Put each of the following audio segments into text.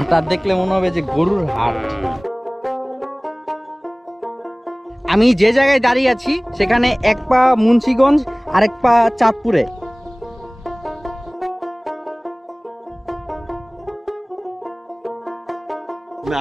হঠাৎ দেখলে মনে হবে যে গরুর হাট। আমি যে জায়গায় দাঁড়িয়ে আছি সেখানে এক পা মুন্সিগঞ্জ আর এক পা চাঁদপুরে।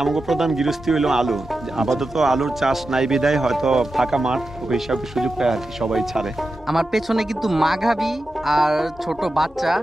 আমাকে প্রধান গৃহস্থী হইল আলু। আপাতত আলুর চাষ নাই বিদায় হয়তো ফাঁকা মাঠ ওই হিসাবে সুযোগ পায় আর কি সবাই ছাড়ে। আমার পেছনে কিন্তু মাঘাবি আর ছোট বাচ্চা।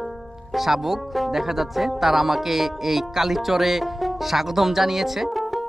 শাবক, দেখা যাচ্ছে তারা আমাকে এই কালীচরে স্বাগতম জানিয়েছে।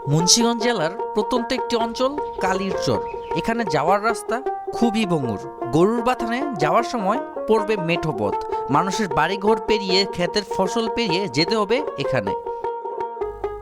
মুন্সিগঞ্জ জেলার প্রত্যন্ত একটি অঞ্চল কালিরচর। এখানে যাওয়ার রাস্তা খুবই বঙ্গুর। গরুর বাথানে যাওয়ার সময় পড়বে মেঠো পথ। মানুষের বাড়িঘর পেরিয়ে ক্ষেতের ফসল পেরিয়ে যেতে হবে এখানে।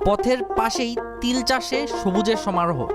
পথের পাশেই তিল চাষে সবুজের সমারোহ।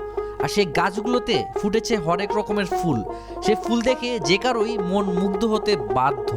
আর সেই গাছগুলোতে ফুটেছে হরেক রকমের ফুল। সে ফুল দেখে যে কারোই মন মুগ্ধ হতে বাধ্য।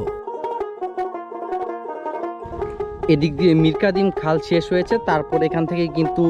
এদিক দিয়ে মিরকাদিম খাল শেষ হয়েছে, তারপর এখান থেকে কিন্তু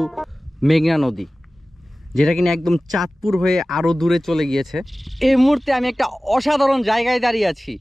মেঘনা নদী, যেটা কিনা একদম চাঁদপুর হয়ে আরও দূরে চলে গিয়েছে। এই মুহূর্তে আমি একটা অসাধারণ জায়গায় দাঁড়িয়ে আছি।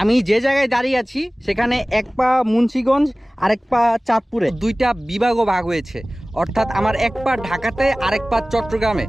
আমি যে জায়গায় দাঁড়িয়ে আছি, সেখানে এক পা মুন্সিগঞ্জ আর এক পা চাঁদপুরে। দুইটা বিভাগও ভাগ হয়েছে, অর্থাৎ আমার এক পা ঢাকাতে, আরেক পা চট্টগ্রামে।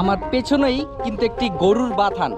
আমার পেছনেই কিন্তু একটি গরুর বাথান।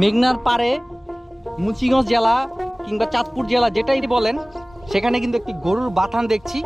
মেঘনার পারে মুন্সিগঞ্জ জেলা কিংবা চাঁদপুর জেলা যেটাই বলেন সেখানে কিন্তু একটি গরুর বাথান দেখছি।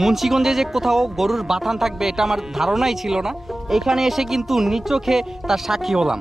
মুন্সিগঞ্জে যে কোথাও গরুর বাথান থাকবে, এটা আমার ধারণাই ছিল না। এখানে এসে কিন্তু নিচোখে তার সাক্ষী হলাম।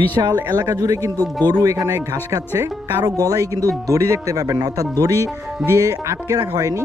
বিশাল এলাকা জুড়ে কিন্তু গরু এখানে ঘাস খাচ্ছে। কারও গলায় কিন্তু দড়ি দেখতে পাবেন না, অর্থাৎ দড়ি দিয়ে আটকে রাখা হয়নি।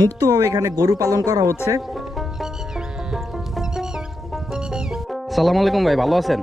মুক্তভাবে এখানে গরু পালন করা হচ্ছে। সালাম আলাইকুম ভাই, ভালো আছেন?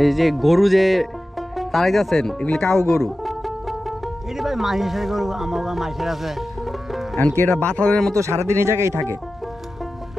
এই যে গরু যে তারাই যাচ্ছেন, এগুলি কাউ গরু? এটি ভাই মাইসের গরু আমার বা মাইসের আছে। এমনকি এটা বাতালের মতো সারাদিন এই জায়গায় থাকে?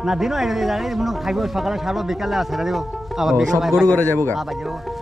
না দিনও এনে জানি মনে হয় সকালে সারবো বিকালে আছে দিব। আবার সব গরু করে যাব গা?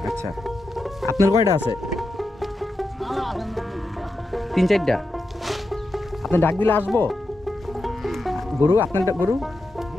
আচ্ছা। আপনার কয়টা আছে? তিন চারটা? আপনি ডাক দিলে আসব? গরু আপনার গরু?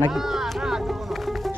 নাকি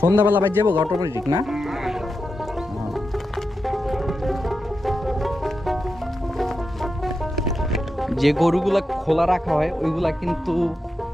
সন্ধ্যাবেলা বাজ যাব অটোমেটিক না? যে গরুগুলা খোলা রাখা হয়, ওইগুলা কিন্তু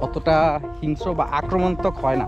অতটা হিংস্র বা আক্রমণাত্মক হয় না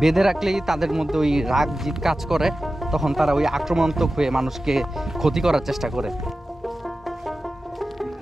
বেঁধে রাখলেই তাদের মধ্যে ওই রাগ জিত কাজ করে, তখন তারা ওই আক্রমণাত্মক হয়ে মানুষকে ক্ষতি করার চেষ্টা করে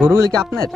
গরুগুলি কি আপনার।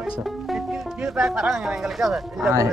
আচ্ছা।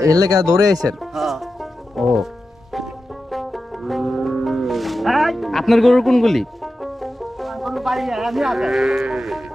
এর দৌড়ে আইছেন হ্যাঁ। ও আপনার গরুর কোনগুলি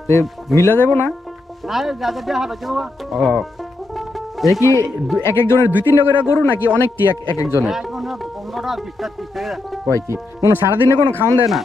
তে মিলা যাব না। ও। এ কি এক একজনের দুই তিনটা করে গরু নাকি অনেকটি এক এক একজনের। কয় কি? কোনো সারাদিনে কোনো খাওয়ান দেয় না?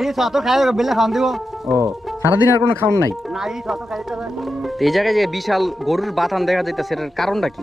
এই শত খাই বিলে খাওয়ান দিব। ও সারাদিন আর কোনো খাওয়ান নাই? এই জায়গায় যে বিশাল গরুর বাথান দেখা যাইতেছে এটার কারণটা কি?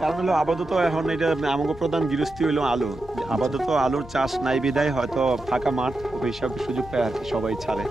কারণ হলো আপাতত এখন এটা আমাকে প্রধান গৃহস্থী হইল আলু। আপাতত আলুর চাষ নাই বিদায় হয়তো ফাঁকা মাঠ ওই হিসাবে সুযোগ পায় আর কি সবাই ছাড়ে।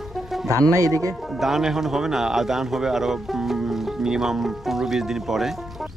ধান নাই এদিকে? দান এখন হবে না আর দান হবে আরও মিনিমাম পনেরো বিশ দিন পরে।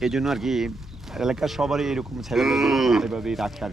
এই জন্য আর কি এলাকার সবারই এরকম ছেলে এভাবেই রাখে আর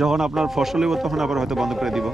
যখন আপনার ফসল হইব তখন আবার হয়তো বন্ধ করে দিব।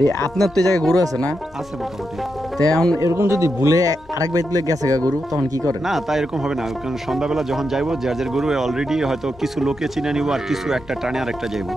এই আপনার তো এই জায়গায় গরু আছে না? আছে মোটামুটি। তো এখন এরকম যদি ভুলে আরেক বাইত গেছে গা গরু তখন কি করে না তাই এরকম হবে না। কারণ সন্ধ্যাবেলা যখন যাইবো যার যার গরু অলরেডি হয়তো কিছু লোকে চিনে নিব আর কিছু একটা টানে আর একটা যাইবো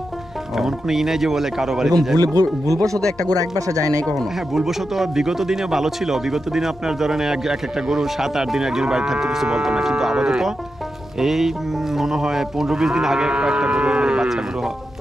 এমন কোনো ই নাই যে বলে কারও ভুল- ভুলবশত একটা গরু এক বাসা যায় নাই কখনো? হ্যাঁ ভুলবশত বিগত দিনে ভালো ছিল। বিগত দিনে আপনার ধরেন এক এক একটা গরু সাত আট দিন একজন বাড়ি থাকতে কিছু বলতো না। কিন্তু আপাতত এই মনে হয় পনেরো বিশ দিন আগে একটা গরু মানে বাচ্চা গরু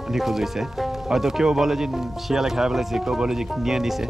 নিখোঁজ হয়েছে। হয়তো কেউ বলে যে শিয়ালে খেয়ে ফেলেছে কেউ বলে যে নিয়ে নিছে।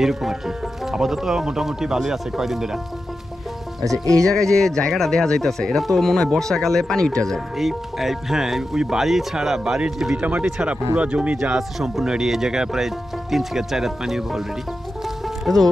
এইরকম আর কি। আপাতত মোটামুটি ভালোই আছে কয়দিন ধরে। আচ্ছা এই জায়গায় যে জায়গাটা দেখা যাইতেছে এটা তো মনে হয় বর্ষাকালে পানি উঠে যায়। এই হ্যাঁ ওই বাড়ি ছাড়া বাড়ির যে ভিটামাটি ছাড়া পুরো জমি যা আছে সম্পূর্ণ এই জায়গায় প্রায় তিন থেকে চার রাত পানি হবে অলরেডি তো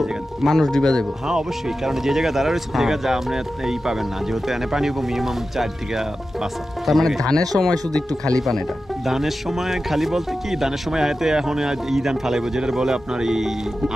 মানুষ ডুবে যাব হ্যাঁ অবশ্যই কারণ যে জায়গায় দাঁড়া রয়েছে হ্যাঁ। জায়গা যা আপনি এই পাবেন না। যেহেতু এনে পানি হবে মিনিমাম চার থেকে পাঁচ তার মানে ধানের সময় শুধু একটু খালি পান এটা? ধানের সময় খালি বলতে কি ধানের সময় হাতে এখন ই ধান ফালাইবো যেটা বলে আপনার এই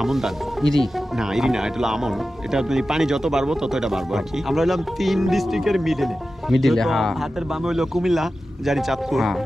আমন ধান। ইরি? না ইরি না এটা হলো আমন। এটা আপনি পানি যত বাড়বো তত এটা বাড়বো আর কি। আমরা হলাম তিন ডিস্ট্রিক্টের মিডিলে মিডিলে হ্যাঁ। হাতের বামে হইল কুমিল্লা জানি চাঁদপুর। হ্যাঁ।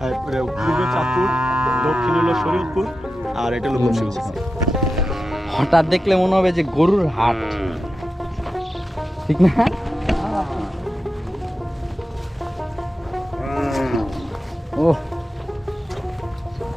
তারপরে পূর্বে চাঁদপুর দক্ষিণ হলো শরীয়তপুর আর এটা হলো মুন্সিগঞ্জ। হঠাৎ দেখলে মনে হবে যে গরুর হাট। ঠিক না? ও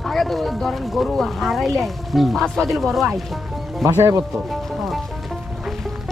আগে তো ধরেন গরু হারাইলে। পাঁচ ছ দিন বড় আইছে বাসায় পড়তো হ্যাঁ।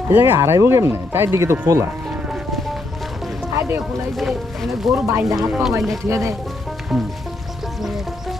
এই জায়গায় হারাইবো কেমনে? চারিদিকে তো খোলা। দিয়ে খোলাই যে গরু বাইন্দা হাত পা বাইন্দা থুয়ে দেয়।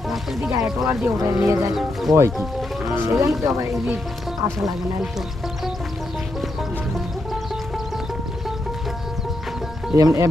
রাতের দিকে আয় টলার দিয়ে ওঠায় নিয়ে যায়। ওই কি? তো আবার দিক লাগে না তো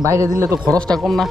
বাইরে দিলে তো খরচটা কম না।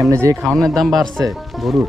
এমনি যে খাওয়ানোর দাম বাড়ছে গরুর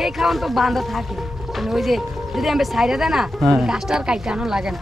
এই খাওয়ান তো বান্ধা থাকে। মানে ওই যে যদি আমি সাইডে দেয় না হ্যাঁ। গাছটা আর কাইতে আনো লাগে না।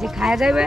যে খায়া যাবে।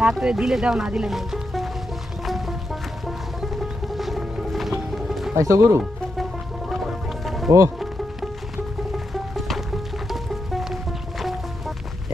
রাত্রে দিলে দাও না দিলে নেই। পাইছো গরু?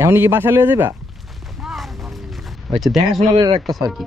এমনি কি বাসা লয়ে যাবা আচ্ছা দেখাশোনা করে রাখতেছ আর কি?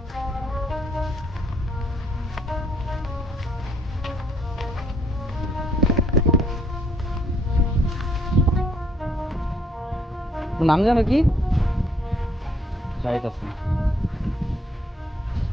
নাম জানো কি?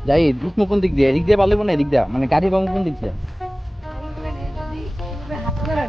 জাহিদ উঠবো কোন দিক দিয়ে? এদিক দিয়ে পালিব না এদিক দিয়ে? মানে গাড়ি পাবো কোন দিক দিয়ে?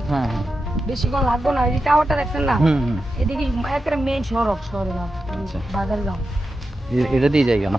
হ্যাঁ। হ্যাঁ বেশিক্ষণ লাগবো না এই টাওয়ারটা দেখছেন না? এদিকে একটা মেইন সড়ক শহরে আচ্ছা। বাজার গাঁও এটা দিয়ে যাই কেন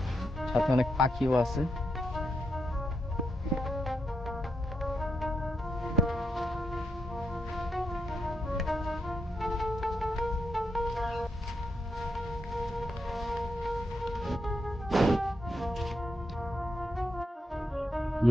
সাথে অনেক পাখিও আছে।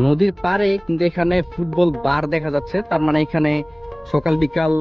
নদীর পাড়ে কিন্তু এখানে ফুটবল বার দেখা যাচ্ছে। তার মানে এখানে সকাল বিকাল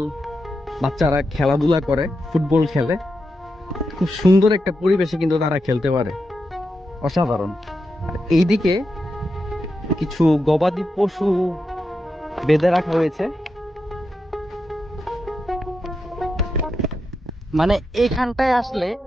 বাচ্চারা খেলাধুলা করে, ফুটবল খেলে। খুব সুন্দর একটা পরিবেশে কিন্তু তারা খেলতে পারে। অসাধারণ। এইদিকে কিছু গবাদি পশু বেঁধে রাখা হয়েছে। মানে এখানটায় আসলে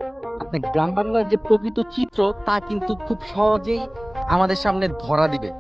গ্রাম বাংলার যে প্রকৃত চিত্র, তা কিন্তু খুব সহজেই আমাদের সামনে ধরা দিবে।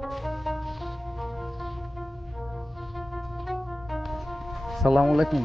সালাম আলাইকুম।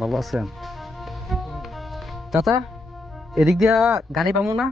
ভালো আছেন? চাচা এদিক দিয়া গাড়ি পাবো না?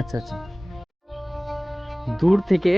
আচ্ছা আচ্ছা। দূর থেকে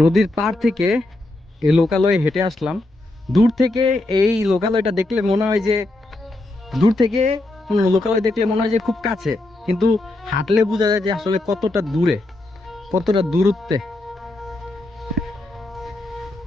নদীর পাড় থেকে এই লোকালয়ে হেঁটে আসলাম। দূর থেকে এই লোকালয়টা দেখলে মনে হয় যে দূর থেকে কোনো লোকালয় দেখলে মনে হয় যে খুব কাছে কিন্তু হাঁটলে বোঝা যায় যে আসলে কতটা দূরে। কতটা দূরত্বে?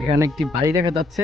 এখানে একটি বাড়ি দেখা যাচ্ছে।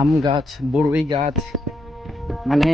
আম গাছ, বড়ই গাছ মানে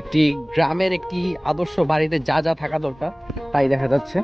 একটি গ্রামের একটি আদর্শ বাড়িতে যা যা থাকা দরকার, তাই দেখা যাচ্ছে।